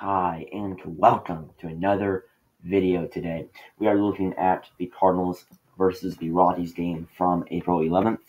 Hi, and welcome to another video today. We are looking at the Cardinals versus the Rockies game from April 11th.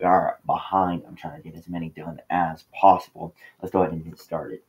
We are behind. I'm trying to get as many done as possible. Let's go ahead and get started.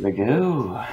Here we go.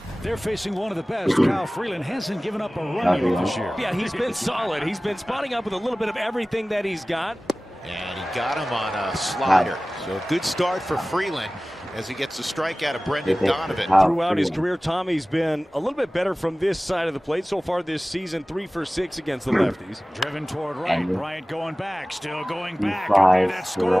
They're facing one of the best. Kyle Freeland hasn't given up a run yet this year. Yeah, he's been solid. He's been spotting up with a little bit of everything that he's got. And he got him on a slider. So a good start for Freeland as he gets a strikeout of Brendan Donovan. Throughout his career, Tommy's been a little bit better from this side of the plate so far this season, three for six against the lefties. Driven toward right. Bryant going back, still going back. Five, that scoreboard.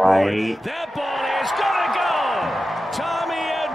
right. That ball is gonna go. Tommy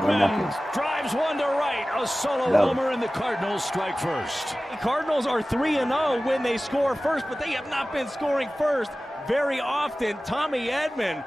Edmonds drives one to right. A solo No. homer, and the Cardinals strike first. The Cardinals are 3 and 0 when they score first, but they have not been scoring first very often. Tommy Edman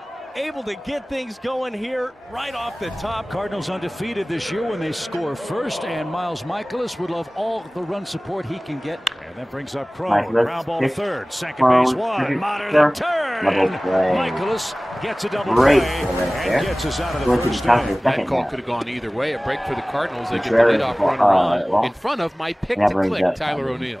able to get things going here right off the top. Cardinals undefeated this year when they score first, and Miles Mikolas would love all the run support he can get. And that brings up Cron. Mikolas, Ground ball to third. Second Cron, base one. pitch, Motter the turn. Mikolas gets a double Great play play right and gets us out of the Going first top of inning. second That call could have gone either way. A break for the Cardinals. They get the Contreras, leadoff runner uh, on well, in front of my pick to brings click, up Tyler Tyler. O'Neill.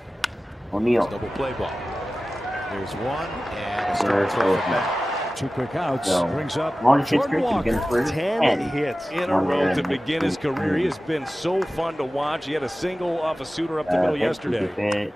O'Neal. Double play ball. There's one and a There's start throw O'Neill. back. Two quick outs. So, brings up Longest hit Jordan Walker. begins for 10 10 hits in a row to begin his career. He has been so fun to watch. He had a single off a suitor up the Uh, middle pitch, yesterday.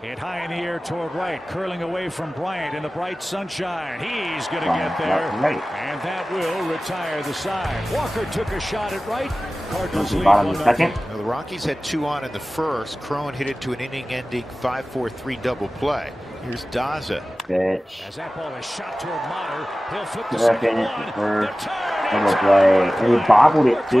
Pitch. Hit high in the air toward right, curling away from Bryant in the bright sunshine. He's going to get there, and that will retire the side. Walker took a shot at right. Cardinals the lead bottom one of the second. nothing. Now, the Rockies had two on in the first. Cron hit it to an inning-ending 5-4-3 double play. Here's Daza. Pitch. As that ball is shot toward Motter, he'll flip the Second, second one. First, The turn double play. And he bobbled it, too.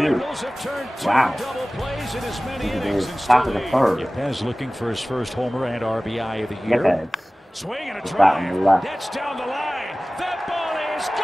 Cardinals have turned two Wow. double plays in as many This is innings the and top of the third. Yepez looking for his first homer and RBI of the year. Yepez. Swing and a With that on the drive. left. That's down the line. That ball is gone.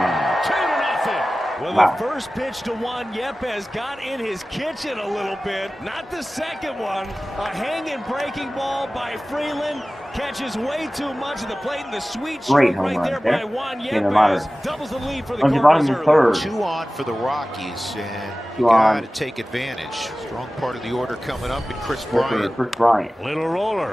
Wow. Two to nothing. Well, Wow. the first pitch to Juan Yepez got in his kitchen a little bit. Not the second one. A hanging breaking ball by Freeland. Catches way too much of the plate, and the sweet Great home right run there there. by Juan Came to Motter. Yepez. Doubles the lead for the On bottom Cardinals the third. Two on for the Rockies, and Two you on. to take advantage. Strong part of the order coming up, and Kris Bryant. Kris Bryant. Little roller.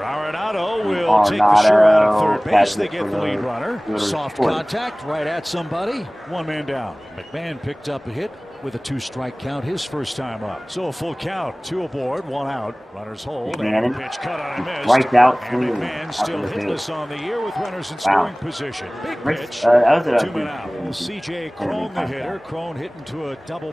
Arenado will take the Arenado share out of uh, third base. They get the the lead runner. Soft scored. contact right at somebody. One man down. McMahon picked up a hit with a two strike count his first time up. So a full count. Two aboard, one out. Runners hold. McMahon. And pitch cut on a miss. Strikes out, And McMahon still hitless on the year with runners in Wow. scoring position. Big pitch. uh, Two men out. CJ Cron, the hitter. Cron hitting to a double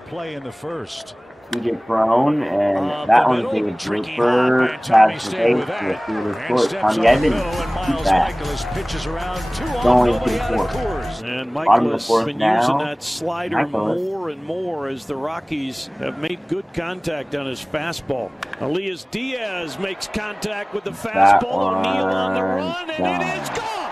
play in the first. CJ Cron, and Up that the one's middle, David tricky Blooper. hop, and Tommy Pass the stayed base to a that. fielder And short. steps up Tommy the Edmonds middle, and that. Pitches around two on, Going nobody to the out fourth. And Bottom of the Mikolas fourth been now. using that slider Mikolas. more and more as the Rockies have made good contact on his fastball. Elias Diaz makes contact with the fastball. O'Neill on the run, and gone. it is gone.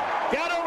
Got over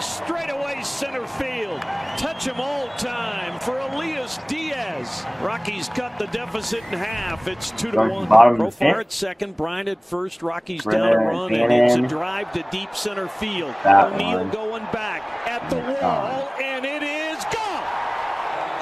the barrier and straight away center field. Touch him all time for Elias Diaz. Rockies cut the deficit in half. It's two to one. the bottom of the Profar at second, Bryant at first. Rockies down a run, and it's a drive to deep center field. O'Neill going back at the wall, and it is gone.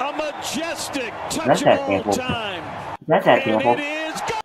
A majestic touch of that all time. That's that And Campbell. it is gone.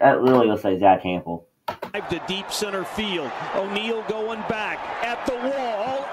That really looks like Zach Campbell. Drive to deep center field. O'Neill going back the wall.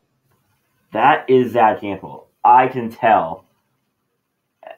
That is Zach Campbell. I can tell.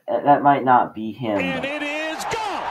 Uh, That might not be him. And it is gone.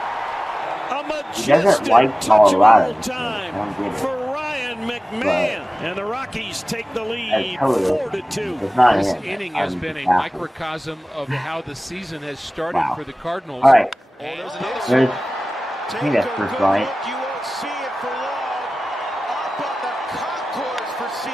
A majestic like touch of all Colorado, time don't get it. for Ryan McMahon. And the Rockies take the lead totally four to two. This him. inning I'm has been a baffled. microcosm of how the season has started Wow. for the Cardinals. All right. And there's There's, I think that's Kris Bryant.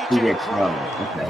He gets thrown. Okay.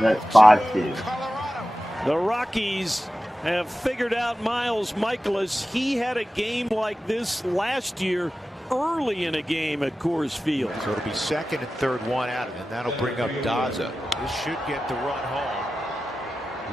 That's 5-2. The Rockies have figured out Miles Mikolas. He had a game like this last year early in a game at Coors Field. So it'll be second and third one out, and that'll bring up Daza. This should get the run home.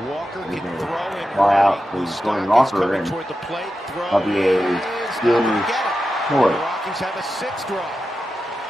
Walker can throw in Fly out right. to Stock Gordon is Walker coming and toward the plate. Throw probably a stealing gonna get it. short. The Rockies have a sixth draw.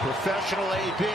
Professional AB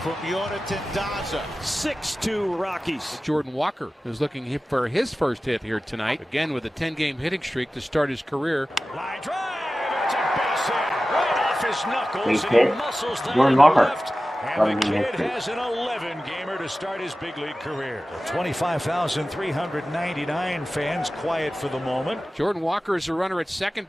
from Yonathan Daza. 6-2 Rockies. Jordan Walker is looking for his first hit here tonight. Again with a 10-game hitting streak to start his career. Line drive. It's a base hit. Right off his knuckles. Base and hit. he muscles down Jordan Walker. left. And the kid has an 11 gamer to start his big league career. 25,399 fans quiet for the moment. Jordan Walker is a runner at second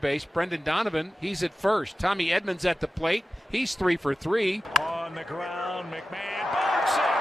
base. Brendan Donovan, he's at first. Tommy Edmonds at the plate. He's three for three. On the ground, McMahon box it.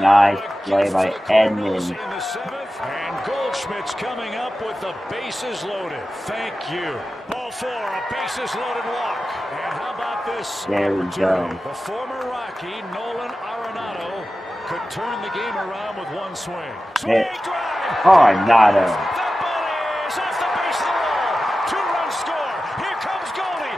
Nice play by to the Cardinals Edmonds. In the seventh, and Goldschmidt's coming up with the bases loaded. Thank you. Ball four, a bases loaded walk. And how about this There we go. The former Rocky, Nolan Arenado, could turn the game around with one swing. Swing drive. Arenado. The bunnies off the base of the wall. Two-run score. Here comes Goldie.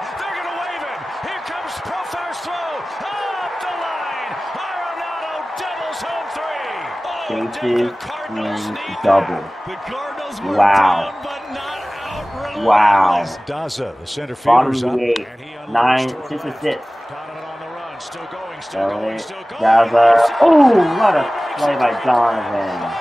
They're going to wave him. Here comes Profar's throw. Up the line. Arenado doubles home three. Did Bases the Cardinals double. The Cardinals were Wow. but not out. Wow. Daza, the center Bottom fielder's of up. the eight. And he unloads Nine, toward six left. assists. Donovan on the run. Still going. Still going. Still going. Daza. Oh, what a Makes play by Donovan.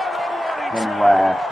In In left.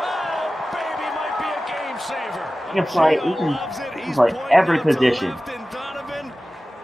Baby, might be a game saver. He can play, he can, he can play every position.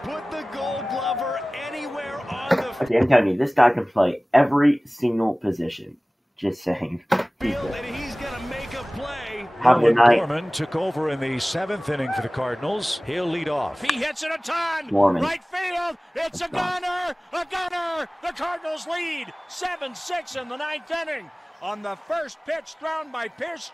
Put the gold glover anywhere on the Okay, I'm telling you, this guy can play every single position. Just saying. He's field, good. and he's going to make a play. Have a night, Gorman took over in the seventh inning for the Cardinals. He'll lead off. He hits it a ton. Gorman. Right field. It's a Gone. gunner. A gunner. The Cardinals lead 7 6 in the ninth inning on the first pitch thrown by Pierce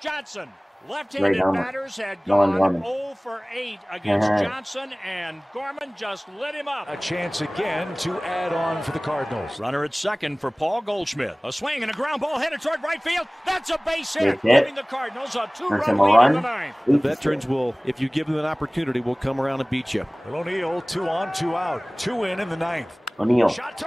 Johnson. Left-handed Great helmet. batters had Nolan gone Gorman. 0 for 8 against Uh-huh. Johnson, and Gorman just lit him up. A chance again to add on for the Cardinals. Runner at second for Paul Goldschmidt. A swing and a ground ball headed toward right field. That's a base Base hit, hit. giving the Cardinals a two-run lead in the ninth. The veterans will, if you give them an opportunity, will come around and beat you. Well, O'Neill, two on, two out. Two in in the ninth. O'Neill, Shot to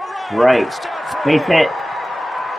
right. Great. It's for Base hit.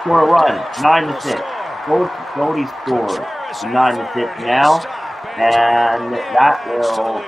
Score a run. Nine to six. Score. Gold, Goldie scored. Contreras in Nine the to six now. And that will lead.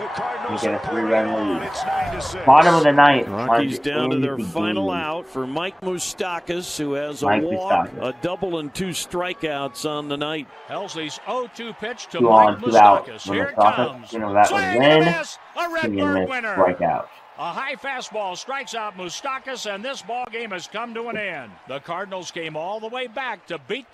The Cardinals make it a three-run lead. It's nine to six. Bottom of the ninth. Rockies down to their the final game. out for Mike Moustakas, who has a Mike walk, Moustakas. a double, and two strikeouts on the night. Helsley's 0-2 pitch to Two Mike on, two out. Moustakas. When Here the it comes. you know that Swing would and win. a miss. A Swing and Redbird miss. winner. Strikeout. A high fastball strikes out Moustakas, and this ball game has come to an end. The Cardinals came all the way back to beat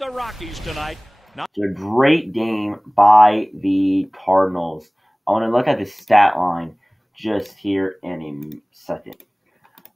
the Rockies tonight. It's a great game by the Cardinals. I want to look at the stat line just here in a second.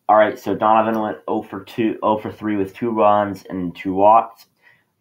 All right, so Donovan went 0 for 2, 0 for 3 with two runs and two walks.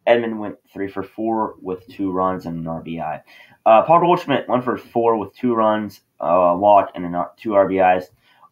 Edman went 3 for 4 with two runs and an RBI. Uh, Paul Goldschmidt 1 for 4 with two runs, uh, walk, and an, two RBIs.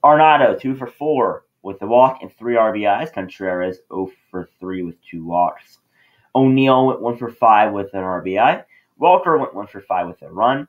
Arenado 2 for 4 with a walk and three RBIs. Contreras 0 for 3 with two walks. O'Neill went one for five with an RBI. Walker went one for five with a run.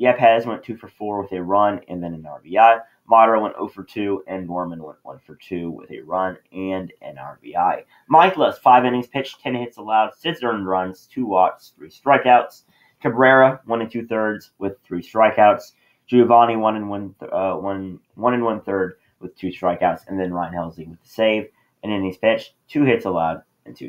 Yepez went two for four with a run and then an RBI. Madara went 0 for 2, and Norman went 1 for 2 with a run and an RBI. Mikolas, five innings pitched, 10 hits allowed, 6 earned runs, 2 walks, 3 strikeouts. Cabrera, 1 and 2 thirds with 3 strikeouts. Giovanny, 1 and 1, uh, one, one and 1 third with 2 strikeouts. And then Ryan Helsley with the save. And innings pitched, 2 hits allowed, and 2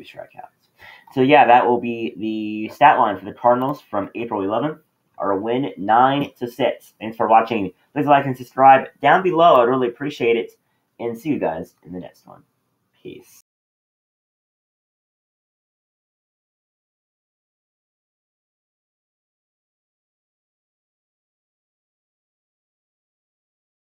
strikeouts. So yeah, that will be the stat line for the Cardinals from April 11th. Our win nine to six. Thanks for watching. Please like and subscribe down below. I'd really appreciate it. And see you guys in the next one. Peace.